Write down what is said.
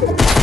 you